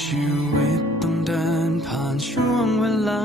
ชีวิตต้องเดินผ่านช่วงเวลา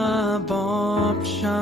บอบช้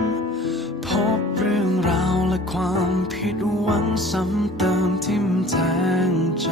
ำพบเรื่องราวและความผิดหวังซ้ำเติมทิ่มแทงใจ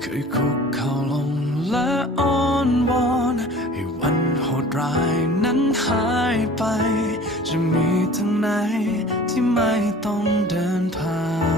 เคยคุกเข่าลงและอ้อนวอนให้วันโหดร้ายนั้นหายไป จะมีทางไหนที่ไม่ต้องเดินผ่าน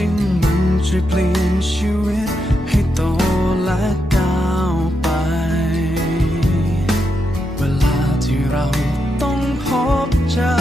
ริงมันช่วยเปลี่ยนชีวิตให้โตและก้าวไป เวลาที่เราต้องพบเจอ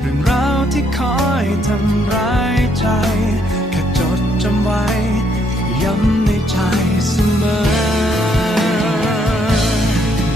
เรื่องราวที่คอยทำร้ายใจ แค่จดจำไว้ ย้ำในใจเสมอ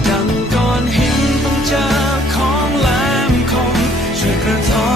ดังก้อนหินต้องเจอของแหลมคมช่วยกระเทา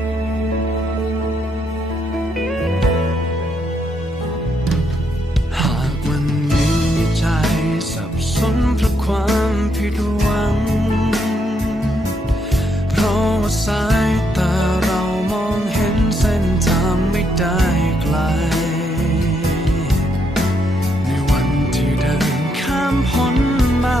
ในวันที่เดินข้ามพ้นมา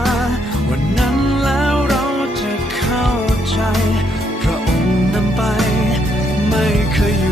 วันนั้นแล้วเราจะเข้าใจ พระองค์นำไปไม่เคยอยู่